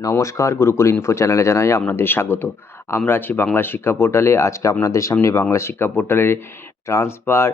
নমস্কার, গুরুকুল ইনফো চ্যানেলে জানাই আপনাদের স্বাগত। আমরা আছি বাংলা শিক্ষা পোর্টালে। আজকে আপনাদের সামনে বাংলা শিক্ষা পোর্টালের ট্রান্সফার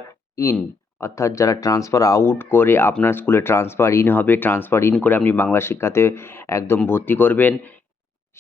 ইন, অর্থাৎ যারা ট্রান্সফার আউট করে আপনার স্কুলে ট্রান্সফার ইন হবে, ট্রান্সফার ইন করে আপনি বাংলা শিক্ষাতে একদম ভর্তি করবেন।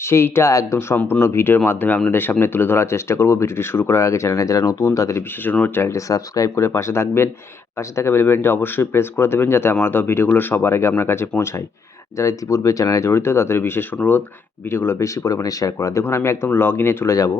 সেইটা একদম সম্পূর্ণ ভিডিওর মাধ্যমে আপনাদের সামনে তুলে ধরার চেষ্টা করব। ভিডিওটি শুরু করার আগে চ্যানেলে যারা নতুন, তাদের বিশেষ অনুরোধ, চ্যানেলটি সাবস্ক্রাইব করে পাশে থাকবেন। পাশে থাকা বেল বাটনটি অবশ্যই প্রেস করে দেবেন, যাতে আমার দেওয়া ভিডিওগুলো সবার আগে আপনার কাছে পৌঁছায়। যারা ইতিপূর্বে চ্যানেলে জড়িত, তাদের বিশেষ অনুরোধ, ভিডিওগুলো বেশি পরিমাণে শেয়ার করা। দেখুন, আমি একদম লগ ইনে চলে যাব।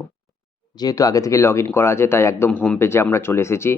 যেহেতু আগে থেকে লগ ইন করা আছে, তাই একদম হোম পেজে আমরা চলে এসেছি।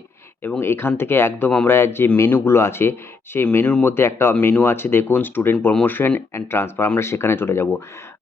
এবং এখান থেকে একদম আমরা যে মেনুগুলো আছে সেই মেনুর মধ্যে একটা মেনু আছে, দেখুন স্টুডেন্ট প্রমোশন অ্যান্ড ট্রান্সফার আমরা সেখানে চলে যাব।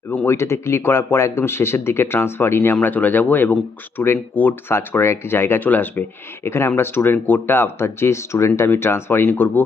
এবং ওইটাতে ক্লিক করার পর একদম শেষের দিকে ট্রান্সফার ইনে আমরা চলে যাব এবং স্টুডেন্ট কোড সার্চ করার একটি জায়গা চলে আসবে। এখানে আমরা স্টুডেন্ট কোডটা অর্থাৎ যে স্টুডেন্টটা আমি ট্রান্সফার ইন করব,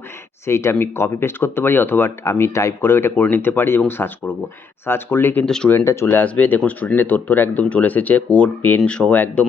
সেইটা আমি কপি পেস্ট করতে পারি অথবা আমি টাইপ করেও এটা করে নিতে পারি এবং সার্চ করব। সার্চ করলেই কিন্তু স্টুডেন্টটা চলে আসবে। দেখুন স্টুডেন্টের তথ্যটা একদম চলে এসেছে কোড পেন সহ একদম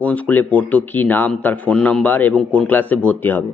কোন স্কুলে পড়তো, কী নাম, তার ফোন নাম্বার এবং কোন ক্লাসে ভর্তি হবে।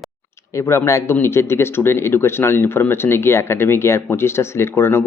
এরপর আমরা একদম নিচের দিকে স্টুডেন্ট এডুকেশনাল ইনফরমেশনে গিয়ে একাডেমিক ইয়ার পঁচিশটা সিলেক্ট করে নেব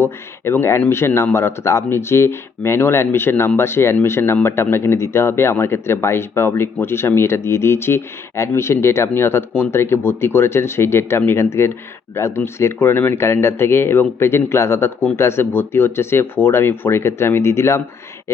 এবং অ্যাডমিশন নাম্বার অর্থাৎ আপনি যে ম্যানুয়াল অ্যাডমিশন নাম্বার সেই অ্যাডমিশন নাম্বারটা আপনাকে এখানে দিতে হবে। আমার ক্ষেত্রে বাইশ বা অবলিক পঁচিশ আমি এটা দিয়ে দিয়েছি। অ্যাডমিশন ডেট আপনি অর্থাৎ কোন তারিখে ভর্তি করেছেন, সেই ডেটটা আপনি এখান থেকে একদম সিলেক্ট করে নেবেন ক্যালেন্ডার থেকে এবং প্রেজেন্ট ক্লাস অর্থাৎ কোন ক্লাসে ভর্তি হচ্ছে সে ফোর আমি ফোরের ক্ষেত্রে আমি দিয়ে দিলাম।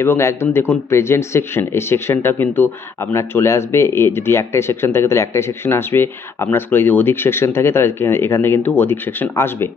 এবং একদম দেখুন প্রেজেন্ট সেকশন এই সেকশনটা কিন্তু আপনার চলে আসবে। যদি একটাই সেকশন থাকে, তাহলে একটাই সেকশন আসবে। আপনার স্কুলে যদি অধিক সেকশন থাকে, তাহলে এখানে- কিন্তু অধিক সেকশন আসবে।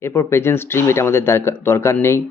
এরপর প্রেজেন্ট স্ট্রিম এটা আমাদের দরকার নেই।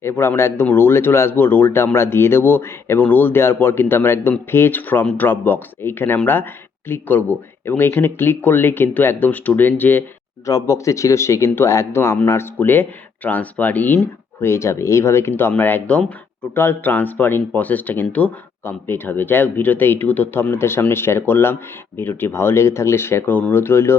এরপর আমরা একদম রোলে চলে আসব রোলটা আমরা দিয়ে দেবো এবং রোল দেওয়ার পর কিন্তু আমরা একদম ফেজ ফ্রম ড্রপ বক্স এইখানে আমরা ক্লিক করব। এবং এইখানে ক্লিক করলেই কিন্তু একদম স্টুডেন্ট যে ড্রপ বক্সে ছিল, সে কিন্তু একদম আপনার স্কুলে ট্রান্সফার ইন হয়ে যাবে। এইভাবে কিন্তু আপনার একদম টোটাল ট্রান্সফার ইন প্রসেসটা কিন্তু কমপ্লিট হবে। যাই হোক, ভিডিওতে এইটুকু তথ্য আপনাদের সামনে শেয়ার করলাম। ভিডিওটি ভালো লেগে থাকলে শেয়ার করার অনুরোধ রইল।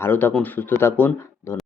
ভালো থাকুন, সুস্থ থাকুন।